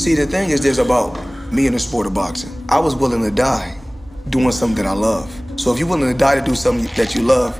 See, the thing is, there's about me in the sport of boxing. I was willing to die doing something that I love. So if you're willing to die to do something that you love,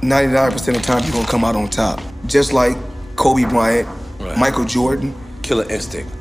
99% of the time you're gonna come out on top. Just like Kobe Bryant, Right. Michael Jordan, Killer instinct.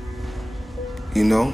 you know?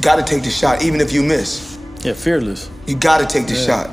Gotta take the shot, even if you miss. Yeah, fearless. You gotta take the Yeah. shot.